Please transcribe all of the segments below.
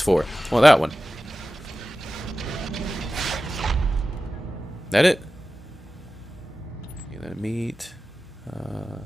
for? Well, that one. That it? Okay, then meet. Uh,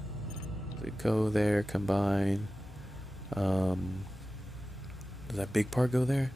go there, combine. Um, does that big part go there?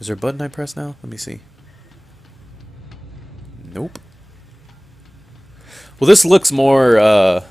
Is there a button I press now? Let me see. Nope. Well, this looks more, uh,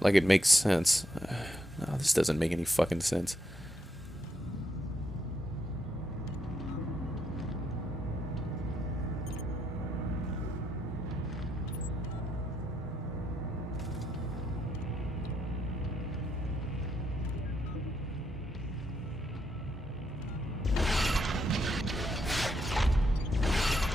like it makes sense. No, this doesn't make any fucking sense.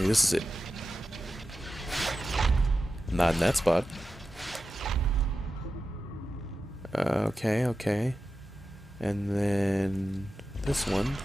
Maybe this is it. Not in that spot. Uh, okay, okay. And then this one.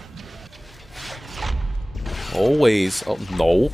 Always. Oh, no.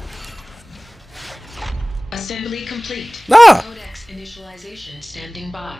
Assembly complete. Ah! Codex initialization standing by.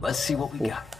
Let's see what we got.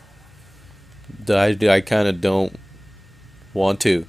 I, I kind of don't want to.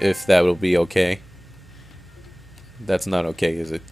If that will be okay. That's not okay, is it?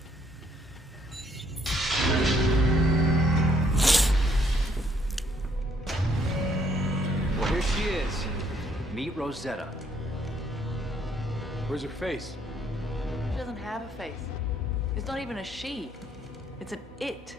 Well, here she is. Meet Rosetta. Where's her face? She doesn't have a face. It's not even a she. It's an it.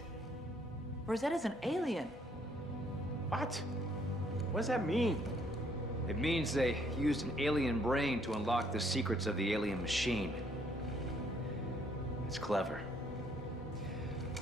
Rosetta's an alien. What? What does that mean? It means they used an alien brain to unlock the secrets of the alien machine. It's clever.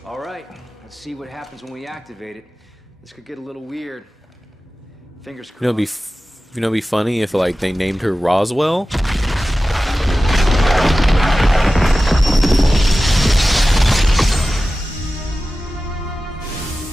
All right, let's see what happens when we activate it. This could get a little weird. Fingers crossed. You know, be f- you know, be funny if like they named her Roswell.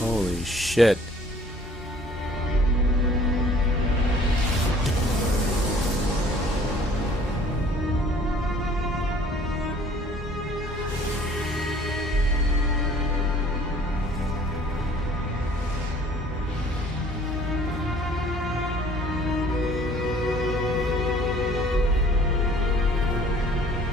Holy shit!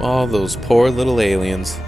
All those poor little aliens.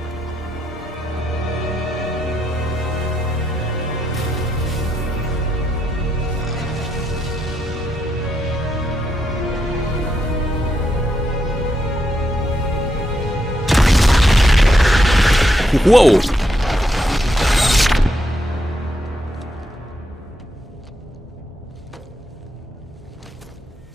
Whoa!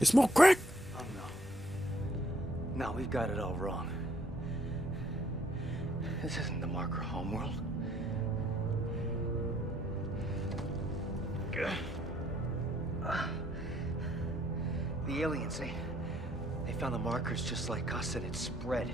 it's more crack? Got it all wrong. This isn't the marker homeworld. The aliens, they, they found the markers just like us and it spread.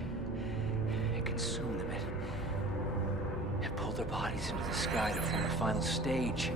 It consumed them. It, it pulled their bodies into the sky to form a final stage.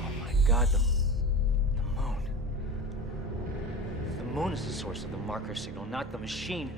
Oh my god, the, the moon is the source of the marker signal, not the machine.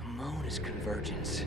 The moon is convergence.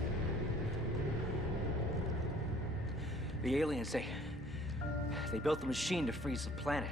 The aliens, they... They built the machine to freeze the planet.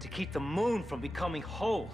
To keep the moon from becoming whole.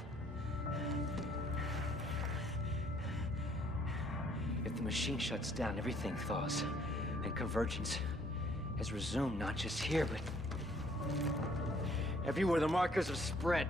If the machine shuts down, everything thaws. And convergence has resumed, not just here, but... Everywhere the markers have spread.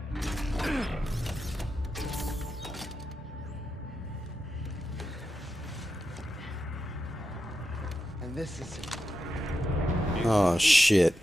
And this is Oh shit.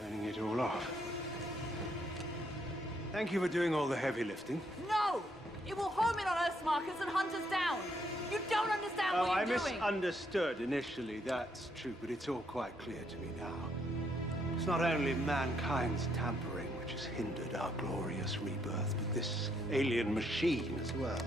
turning it all off. Thank you for doing all the heavy lifting. No! It will home in on Earth's markers and hunt us down. You don't understand Oh, what you're doing. I misunderstood initially, that's true, but it's all quite clear to me now. It's not only mankind's tampering which has hindered our glorious rebirth, but this alien machine as well.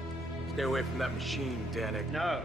Stay away from that machine, Danik. No,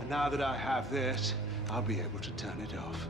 And now that I have this, I'll be able to turn it off.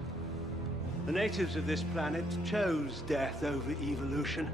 The natives of this planet chose death over evolution.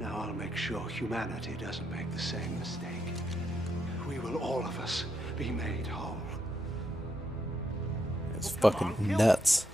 Now I'll make sure humanity doesn't make the same mistake. We will all of us be made whole. It's fucking nuts.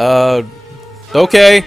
Uh, okay.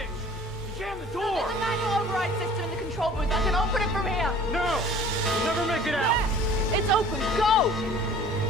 Jam the There's a manual override system in the control booth. I can open it from here. No! You'll never make it out! It's open. Go!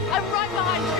I'm right behind you.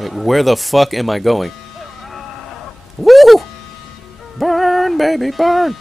Wait, where the fuck am I going? Woo! Burn, baby, burn!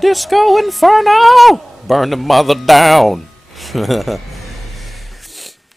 Disco Inferno! Burn the mother down!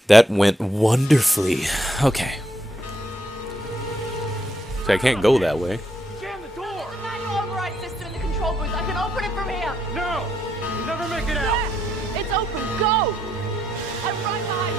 that went wonderfully. Okay. So I can't go that way. Jam the door! There's a manual override system in the control booth. I can open it from here. No! You'll never make it out! It's open. Go! I'm right behind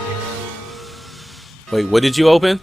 you. Wait, what did you open?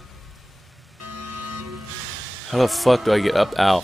How the fuck do I get up? Ow.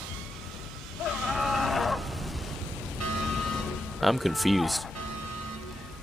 I'm confused.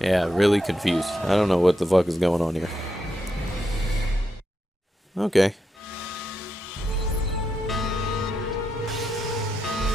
Yeah, really confused. I don't know what the fuck is going on here. Okay.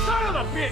Son of a bitch!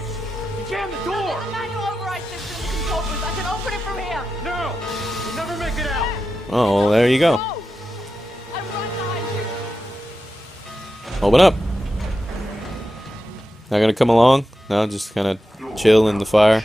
You jammed the door! There's a manual override system in the control booth. I can open it from here. No! You'll never make it out! Oh, well, there you go. Go! I'm right behind you. Open up. Not gonna come along? No, just kind of chill in the fire.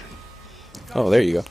Oh, there you go.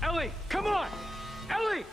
Ellie, come on! Ellie!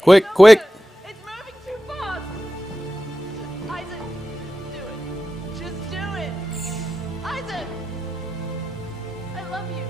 Quick, quick! It's moving too fast. Isaac, do it. Just do it. Isaac! I love you.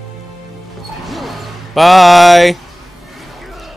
Bye!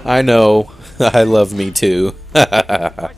I know. I love me too.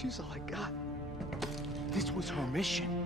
She's all I got. This was her mission.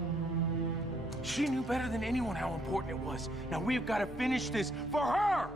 She knew better than anyone how important it was. Now we've got to finish this for her!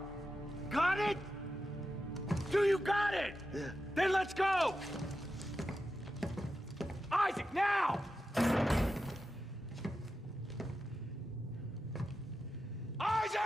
Got it? Do you got it? Then let's go! Isaac, now! Isaac!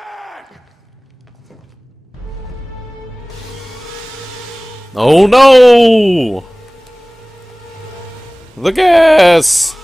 oh no! The gas!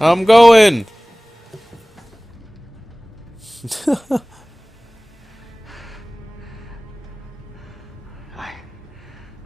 I'm going! I.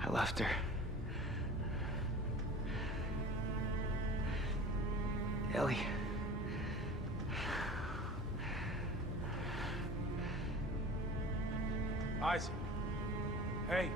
I left her. Ellie. Isaac. Hey.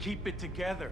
Keep it together.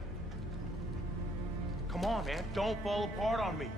Come on, man. Don't fall apart on me.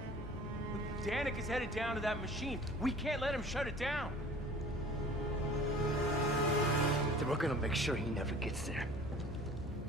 Look, Danik is headed down to that machine. We can't let him shut it down. Then we're gonna make sure he never gets there.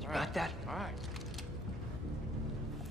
You got that? All right.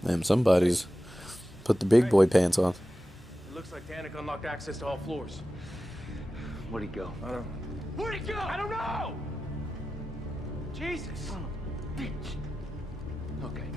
Damn, somebody's put the big boy pants on. It looks like Danik unlocked access to all floors. Where'd he go? I don't... Where'd he go? I don't know! Jesus. Oh. Son of a bitch. Okay.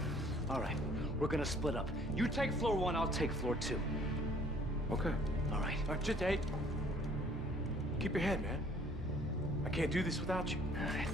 All right. We're gonna split up. You take floor one, I'll take floor two. Okay. All right. All right, just, hey. Keep your head, man. I can't do this without you. All right.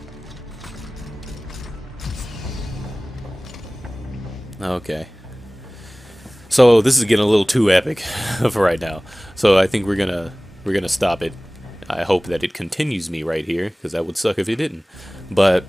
Okay. So this is getting a little too epic for right now. So I think we're gonna we're gonna stop it. I hope that it continues me right here because that would suck if it didn't. But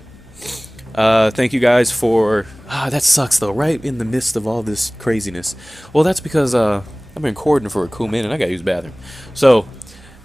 uh, thank you guys for. Ah, that sucks though, right in the midst of all this craziness. Well, that's because uh, I've been recording for a cool minute and I gotta use the bathroom. So,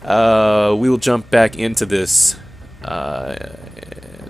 uh, we will jump back into this uh,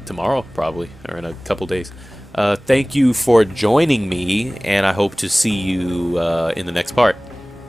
tomorrow, probably, or in a couple days. Uh, thank you for joining me, and I hope to see you uh, in the next part.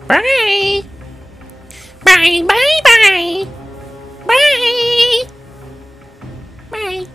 Bye! Bye, bye, bye! Bye! Bye!